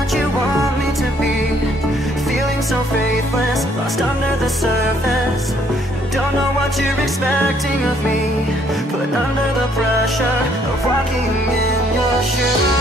what you want me to be. Feeling so faithless, lost under the surface. Don't know what you're expecting of me. Put under the pressure of walking in your shoes.